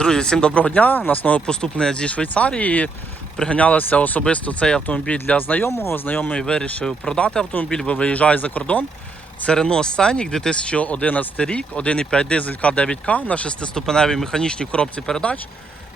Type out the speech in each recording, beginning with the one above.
Друзі, всім доброго дня. Нас поступлення зі Швейцарії. Приганялося особисто цей автомобіль для знайомого. Знайомий вирішив продати автомобіль, бо виїжджає за кордон. Це Renault Scenic 2011 рік, 1,5 дизель К9К на шестиступеневій механічній коробці передач.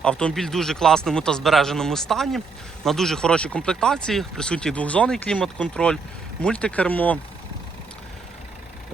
Автомобіль в дуже класному та збереженому стані, на дуже хорошій комплектації, присутній двохзонний клімат-контроль, мультикермо,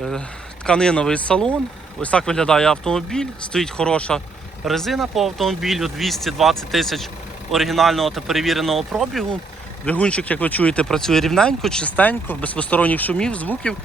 е, тканиновий салон. Ось так виглядає автомобіль. Стоїть хороша резина по автомобілю 220 тисяч оригінального та перевіреного пробігу. Двигунчик, як ви чуєте, працює рівненько, чистенько, без посторонніх шумів, звуків.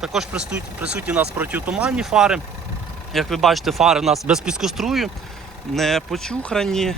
Також присутні, у нас протитуманні фари. Як ви бачите, фари у нас без піскострую, не почухрані,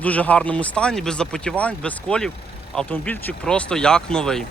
в дуже гарному стані, без запотівань, без колів. Автомобільчик просто як новий.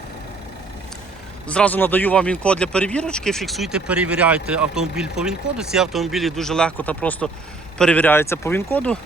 Зразу надаю вам він-код для перевірочки. Фіксуйте, перевіряйте автомобіль по він-коду. Ці автомобілі дуже легко та просто перевіряються по він-коду.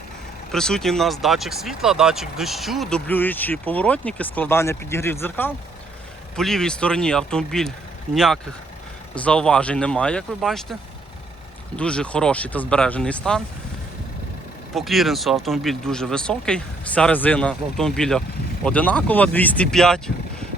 Присутній у нас датчик світла, датчик дощу, дублюючі поворотники, складання підігрів дзеркал. По лівій стороні автомобіль ніяких зауважень немає, як ви бачите. Дуже хороший та збережений стан. По кліренсу автомобіль дуже високий. Вся резина в автомобіля одинакова 205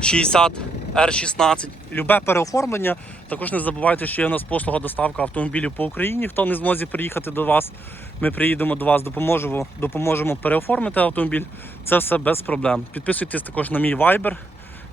60 R16. Любе переоформлення. Також не забувайте, що є у нас послуга доставка автомобілів по Україні. Хто не зможе приїхати до вас, ми приїдемо до вас, допоможемо, допоможемо переоформити автомобіль. Це все без проблем. Підписуйтесь також на мій Viber,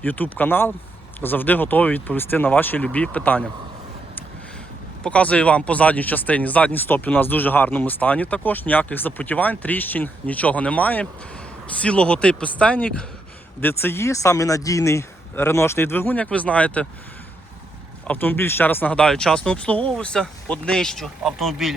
YouTube канал. Завжди готовий відповісти на ваші любі питання. Показую вам по задній частині. Задній стоп у нас в дуже гарному стані також, ніяких запотівань, тріщин, нічого немає. Всі логотипи Scenic, DCI, самий надійний реношний двигун, як ви знаєте. Автомобіль, ще раз нагадаю, часно обслуговувався. Поднищу автомобіль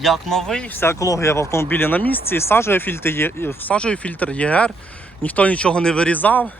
як новий, вся екологія в автомобілі на місці, сажовий фільтр, сажовий фільтр ЄГР, ніхто нічого не вирізав.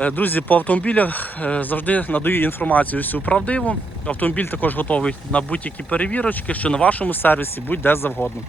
Е, Друзі, по автомобілях е, завжди надаю інформацію всю правдиву. Автомобіль також готовий на будь-які перевірочки, що на вашому сервісі, будь-де завгодно.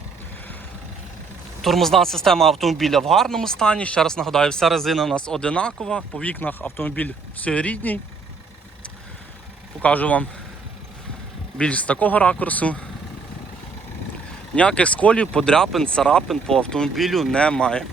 Тормозна система автомобіля в гарному стані. Ще раз нагадаю, вся резина у нас одинакова. По вікнах автомобіль всеорідній. Покажу вам більш з такого ракурсу. Ніяких сколів, подряпин, царапин по автомобілю немає.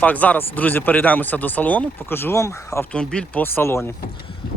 Так, зараз, друзі, перейдемося до салону, покажу вам автомобіль по салоні.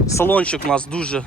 Салончик у нас дуже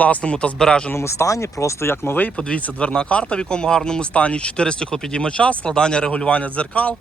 класному та збереженому стані, просто як новий. Подивіться, дверна карта в якому гарному стані, 4 стеклопідіймача, складання регулювання дзеркал.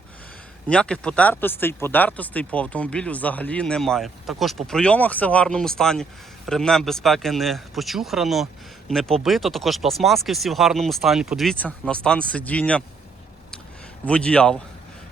Ніяких потертостей, подертостей по автомобілю взагалі немає. Також по прийомах все в гарному стані. Ремнем безпеки не почухрано, не побито. Також пластмаски всі в гарному стані. Подивіться на стан сидіння водія.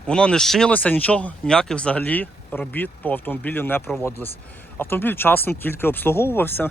Воно не шилося, нічого, ніяких взагалі робіт по автомобілю не проводилось. Автомобіль часом тільки обслуговувався.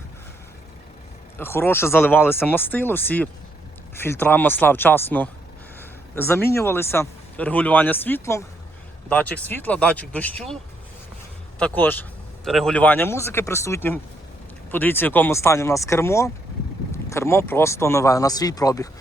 Хороше заливалося мастило, всі фільтра масла вчасно замінювалися. Регулювання світлом, датчик світла, датчик дощу. Також регулювання музики присутнє. Подивіться, в якому стані у нас кермо. Кермо просто нове на свій пробіг.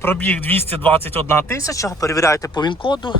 Пробіг 221 тисяча, перевіряйте по він-коду.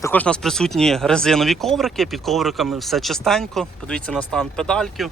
Також у нас присутні резинові коврики, під ковриками все чистенько. Подивіться на стан педальків.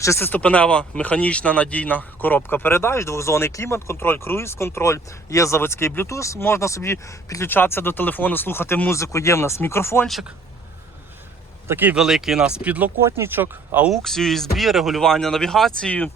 Шестиступенева механічна надійна коробка передач, двохзонний клімат-контроль, круїз-контроль, є заводський Bluetooth, можна собі підключатися до телефону, слухати музику, є в нас мікрофончик. Такий великий у нас підлокотничок, AUX, USB, регулювання навігацією.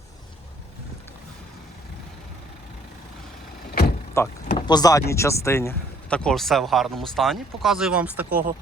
Так, по задній частині також все в гарному стані. Показую вам з такого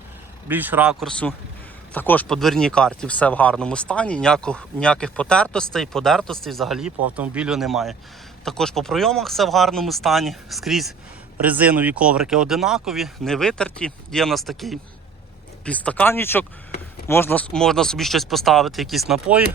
більш ракурсу. Також по дверній карті все в гарному стані, ніяких, ніяких потертостей, подертостей взагалі по автомобілю немає. Також по пройомах все в гарному стані, скрізь резинові коврики одинакові, не витерті. Є в нас такий підстаканічок, можна, можна собі щось поставити, якісь напої.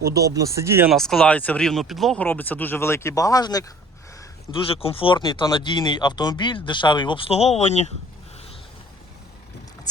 Удобно сидіння, у нас складається в рівну підлогу, робиться дуже великий багажник. Дуже комфортний та надійний автомобіль, дешевий в обслуговуванні.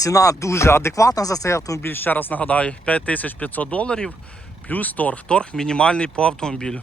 Ціна дуже адекватна за цей автомобіль, ще раз нагадаю, 5500 доларів плюс торг. Торг мінімальний по автомобілю.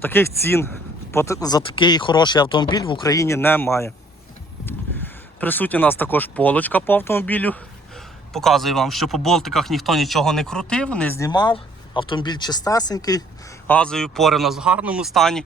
Таких цін за такий хороший автомобіль в Україні немає. Присутня у нас також полочка по автомобілю. Показую вам, що по болтиках ніхто нічого не крутив, не знімав. Автомобіль чистесенький, газові пори у нас в гарному стані.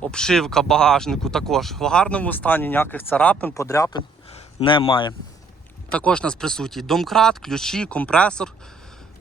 Обшивка багажнику також в гарному стані, ніяких царапин, подряпин немає. Також у нас присутній домкрат, ключі, компресор.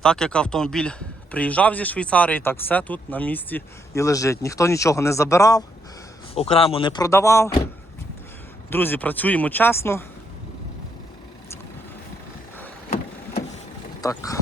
Так як автомобіль приїжджав зі Швейцарії, так все тут на місці і лежить. Ніхто нічого не забирав, окремо не продавав. Друзі, працюємо чесно. Так.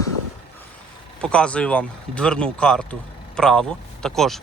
Показую вам дверну карту праву. Також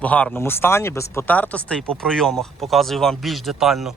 в гарному стані, без потертостей. По пройомах показую вам більш детально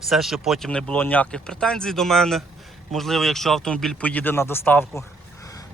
все, щоб потім не було ніяких претензій до мене. Можливо, якщо автомобіль поїде на доставку.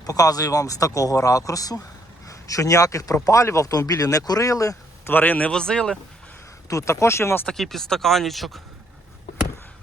Показую вам з такого ракурсу, що ніяких пропалів автомобілі не курили, тварин не возили. Тут також є в нас такий підстаканічок.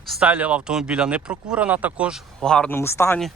Стеля автомобіля не прокурена, також в гарному стані.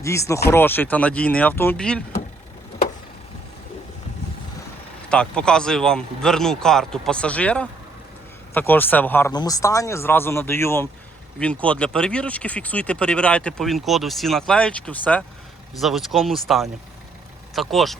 Дійсно хороший та надійний автомобіль. Так, показую вам дверну карту пасажира. Також все в гарному стані. Зразу надаю вам він-код для перевірочки. Фіксуйте, перевіряйте по він-коду всі наклеєчки, все в заводському стані. Також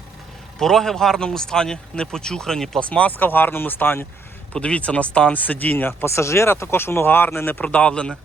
пороги в гарному стані, не почухрані, пластмаска в гарному стані. Подивіться на стан сидіння пасажира, також воно гарне, не продавлене.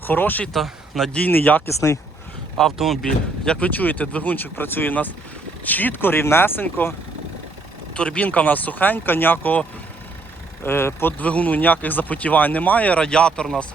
Хороший та надійний, якісний автомобіль. Як ви чуєте, двигунчик працює у нас чітко, рівнесенько. Турбінка у нас сухенька, ніякого е, по двигуну ніяких запотівань немає. Радіатор у нас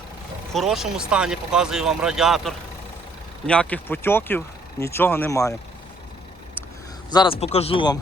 в хорошому стані, показую вам радіатор. Ніяких потьоків, нічого немає. Зараз покажу вам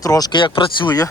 трошки як працює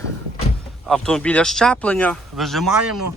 автомобіля щеплення. Вижимаємо,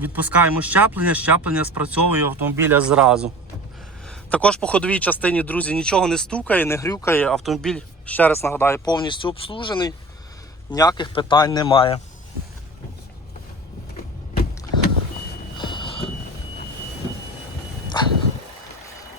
відпускаємо щеплення, щеплення спрацьовує автомобіля зразу. Також по ходовій частині, друзі, нічого не стукає, не грюкає. Автомобіль, ще раз нагадаю, повністю обслужений, ніяких питань немає.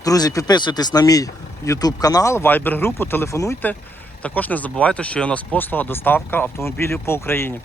Друзі, підписуйтесь на мій YouTube канал, Viber групу, телефонуйте. Також не забувайте, що є у нас послуга доставка автомобілів по Україні.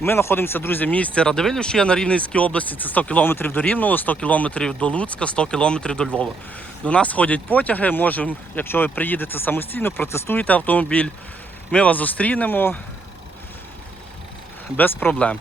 Ми знаходимося, друзі, в місті Радивилів, що є на Рівненській області. Це 100 км до Рівного, 100 км до Луцька, 100 км до Львова. До нас ходять потяги. Можемо, якщо ви приїдете самостійно, протестуєте автомобіль. Ми вас зустрінемо без проблем.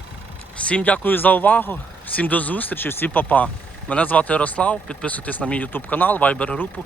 Всім дякую за увагу, всім до зустрічі, всім па-па. Мене звати Ярослав. Підписуйтесь на мій YouTube канал, Viber групу.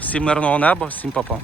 Всім мирного неба, всім па-па.